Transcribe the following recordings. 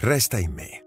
Resta in me.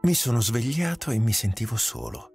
Mi sono svegliato e mi sentivo solo.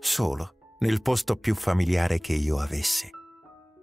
Solo nel posto più familiare che io avessi.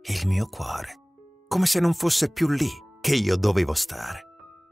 Il mio cuore. Come se non fosse più lì che io dovevo stare.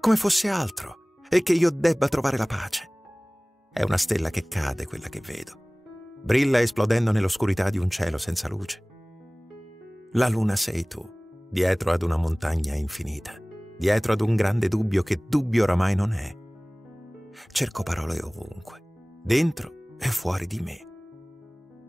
Come fosse altro e che io debba trovare la pace. È una stella che cade quella che vedo. Brilla esplodendo nell'oscurità di un cielo senza luce. La luna sei tu, dietro ad una montagna infinita dietro ad un grande dubbio che dubbio oramai non è. Cerco parole ovunque, dentro e fuori di me.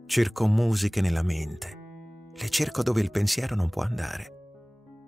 Cerco musiche nella mente, le cerco dove il pensiero non può andare.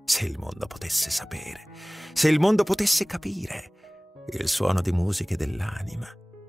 Se il mondo potesse sapere, se il mondo potesse capire, il suono di musiche dell'anima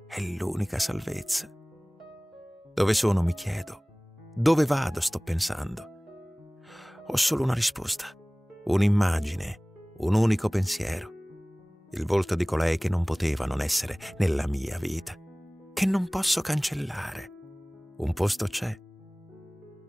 è l'unica salvezza. Dove sono, mi chiedo. Dove vado, sto pensando. Ho solo una risposta, un'immagine un unico pensiero, il volto di colei che non poteva non essere nella mia vita, che non posso cancellare. Un posto c'è,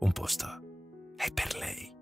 un posto è per lei,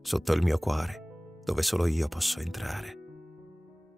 sotto il mio cuore, dove solo io posso entrare.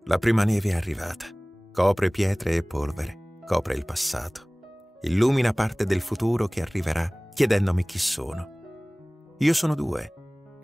La prima neve è arrivata, copre pietre e polvere, copre il passato, illumina parte del futuro che arriverà chiedendomi chi sono. Io sono due,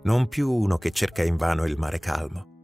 non più uno che cerca invano il mare calmo.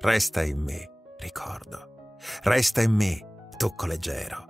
Resta in me, ricordo. Resta in me, tocco leggero.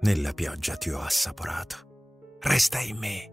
Nella pioggia ti ho assaporato. Resta in me,